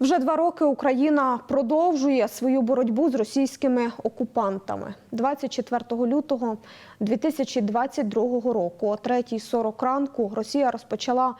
Вже два роки Україна продовжує свою боротьбу з російськими окупантами. 24 лютого 2022 року, о 3.40 ранку, Росія розпочала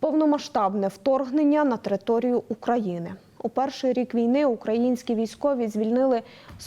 повномасштабне вторгнення на територію України. У перший рік війни українські військові звільнили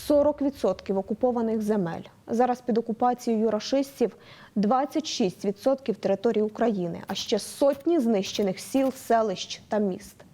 40% окупованих земель. Зараз під окупацією рашистів 26% території України, а ще сотні знищених сіл, селищ та міст.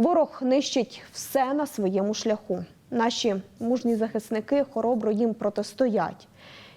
Ворог нищить все на своєму шляху. Наші мужні захисники хоробро їм протистоять.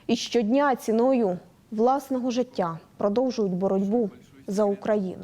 І щодня ціною власного життя продовжують боротьбу за Україну.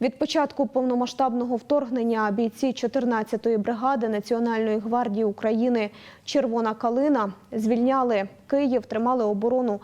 Від початку повномасштабного вторгнення бійці 14-ї бригади Національної гвардії України Червона калина звільняли Київ, тримали оборону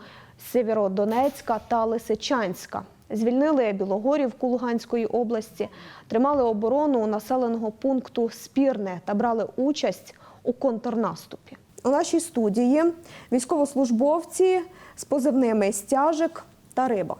Сєвєродонецька та Лисичанська. Звільнили Білогорівку Луганської області, тримали оборону населеного пункту Спірне та брали участь у контрнаступі. У нашій студії військовослужбовці з позивними Стяжик та Риба.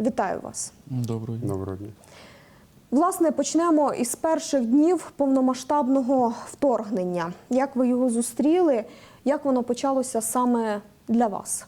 Вітаю вас. Доброго дня. Доброго дня. Власне, почнемо із перших днів повномасштабного вторгнення. Як ви його зустріли? Як воно почалося саме для вас?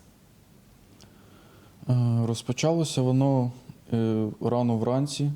Е, Розпочалося воно е, рано вранці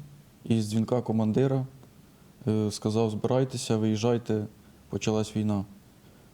із дзвінка командира. Е, Сказав, збирайтеся, виїжджайте, почалась війна.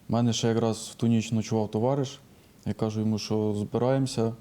У мене ще якраз в ту ніч ночував товариш. Я кажу йому, що збираємося,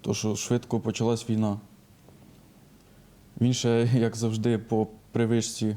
то що швидко почалась війна. Він ще, як завжди, по привичці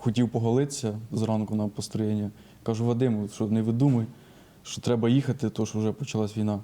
хотів поголитися зранку на построєння. Кажу, Вадиму, що не видумуй, що треба їхати, то що вже почалась війна.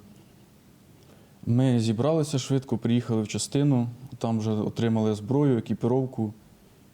Ми зібралися швидко, приїхали в частину, там вже отримали зброю, екіпіровку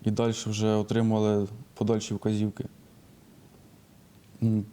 і далі вже отримали подальші вказівки.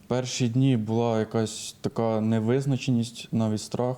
Перші дні була якась така невизначеність, навіть страх,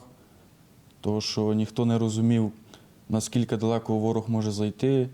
тому що ніхто не розумів, наскільки далеко ворог може зайти.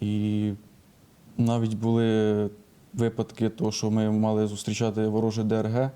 І навіть були випадки, того, що ми мали зустрічати вороже ДРГ.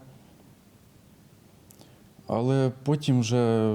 Але потім вже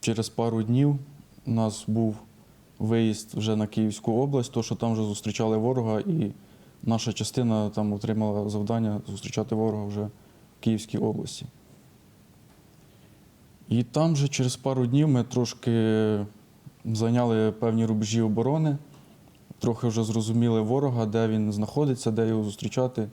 через пару днів у нас був виїзд вже на Київську область, то що там вже зустрічали ворога, і наша частина там отримала завдання зустрічати ворога вже в Київській області. І там вже через пару днів ми трошки зайняли певні рубежі оборони, трохи вже зрозуміли ворога, де він знаходиться, де його зустрічати.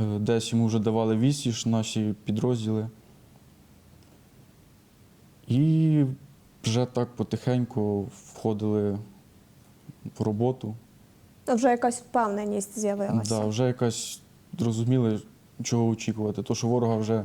Е, Десь йому вже давали відсіч наші підрозділи. І вже так потихеньку входили в роботу. Вже якась впевненість з'явилася. Да, вже якась зрозуміли, чого очікувати. То, що ворога вже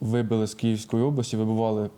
вибили з Київської області, вибивали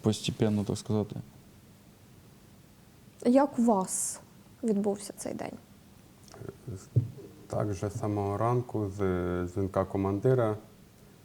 постепенно, так сказати. Як у вас відбувся цей день? Так з самого ранку з дзвінка командира.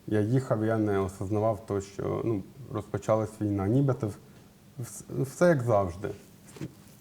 Я їхав, я не осознавав то, що ну, розпочалась війна. Нібито все як завжди.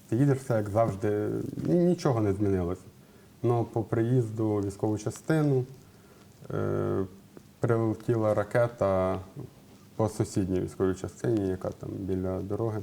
Ти їдеш все як завжди, нічого не змінилося. Ну, по приїзду в військову частину е, прилетіла ракета по сусідній військовій частині, яка там біля дороги.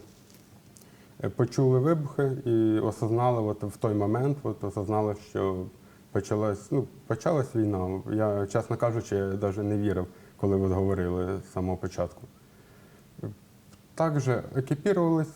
Е, Почули вибухи і осознали от в той момент, от осознали, що почалась, ну, почалась війна. Я, чесно кажучи, навіть не вірив, коли ви говорили з самого початку. Також екіпірувались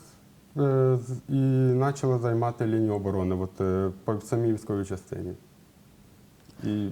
е, і почали займати лінію оборони от, е, по самій військовій частині. І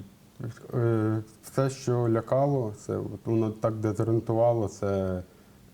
е, все, що лякало, це от, воно так дезорієнтувало, це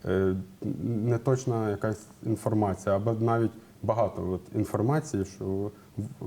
е, неточна якась інформація, або навіть багато от, інформації, що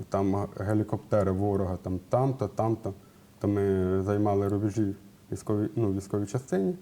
там гелікоптери ворога там там-то, там-то. То ми займали рубежі військовій, ну, військовій частині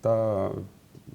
та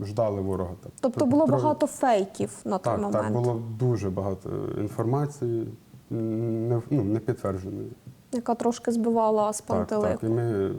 ждали ворога. Тобто було Троє- багато фейків на той так, момент, так, було дуже багато інформації, не, ну, не підтвердженої. яка трошки збивала з Так, так, пантелику. і ми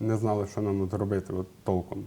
не знали, що нам зробити от, толком.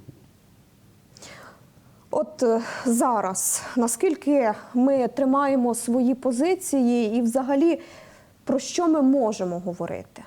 От е, зараз наскільки ми тримаємо свої позиції, і взагалі про що ми можемо говорити?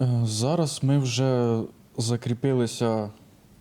Е, Зараз ми вже закріпилися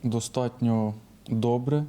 достатньо добре.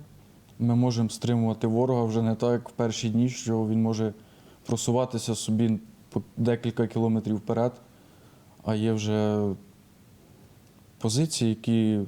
ми можемо стримувати ворога вже не так, як в перші дні, що він може просуватися собі по декілька кілометрів вперед, а є вже позиції, які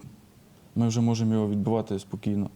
ми вже можемо його відбивати спокійно.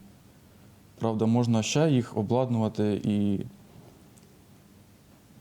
Правда, можна ще їх обладнувати і,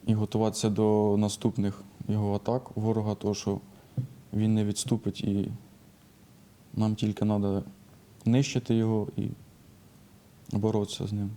і готуватися до наступних його атак ворога, тому що він не відступить і нам тільки треба нищити його і боротися з ним.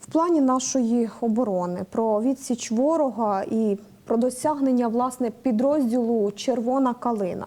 В плані нашої оборони про відсіч ворога і про досягнення власне підрозділу Червона калина.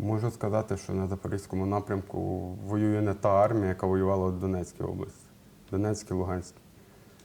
Можу сказати, що на Запорізькому напрямку воює не та армія, яка воювала в Донецькій області, Донецькій, Луганській.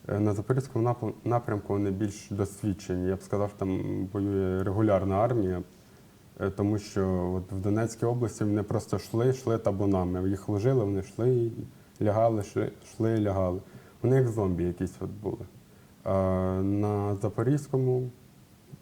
Е, На Запорізькому напрямку вони більш досвідчені. Я б сказав, там воює регулярна армія, е, тому що от в Донецькій області вони просто йшли, йшли табунами. Їх ложили, вони йшли, лягали, йшли, йшли, лягали. Вони як зомбі якісь от були. А на Запорізькому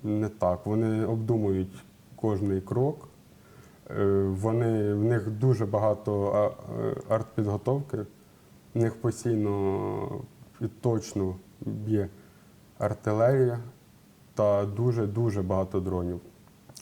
не так. Вони обдумують кожний крок. Е, Вони, в них дуже багато е, артпідготовки, в них постійно і точно б'є артилерія та дуже-дуже багато дронів.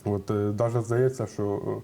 От навіть здається, що,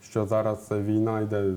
що зараз війна йде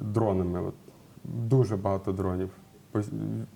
дронами. От, дуже багато дронів.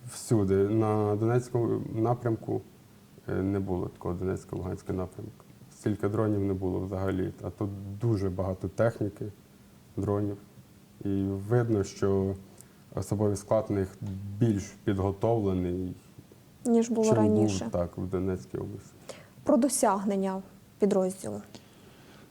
Всюди. На Донецькому напрямку е, не було такого Донецько-Луганського напрямку. Стільки дронів не було взагалі. А тут дуже багато техніки, дронів. І видно, що особовий склад у них більш підготовлений, ніж було чим раніше. був так в Донецькій області. Про досягнення підрозділу.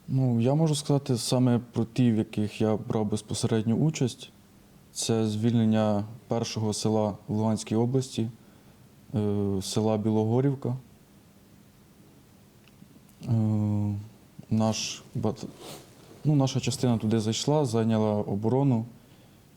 Ну, я можу сказати саме про ті, в яких я брав безпосередню участь. Це звільнення першого села в Луганській області, е, села Білогорівка. Наш, ну, наша частина туди зайшла, зайняла оборону,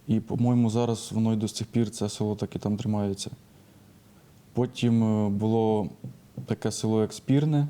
і, по-моєму, зараз воно й до сих пір це село таки там тримається. Потім е, було таке село як Спірне,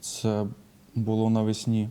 це було навесні.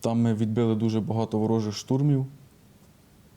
Там ми відбили дуже багато ворожих штурмів.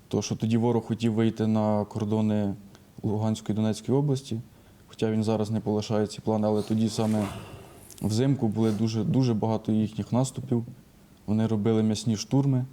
То, що тоді ворог хотів вийти на кордони Луганської і Донецької області, хоча він зараз не полишає ці плани, але тоді саме взимку були дуже, дуже багато їхніх наступів. Вони робили м'ясні штурми.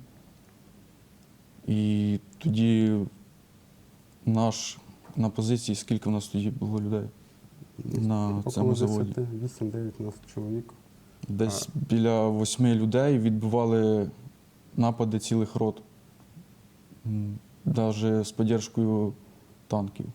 І тоді наш на позиції, скільки в нас тоді було людей на цьому заводі? 8-9 нас чоловік. Десь біля восьми людей відбивали напади цілих рот, навіть з підтримкою танків.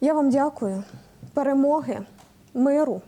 Я вам дякую. Перемоги, миру.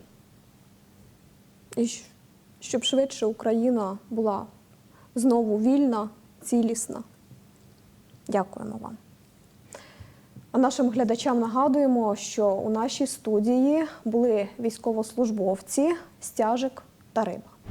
І щоб швидше Україна була знову вільна, цілісна. Дякуємо вам. А нашим глядачам нагадуємо, що у нашій студії були військовослужбовці Стяжик та Риба.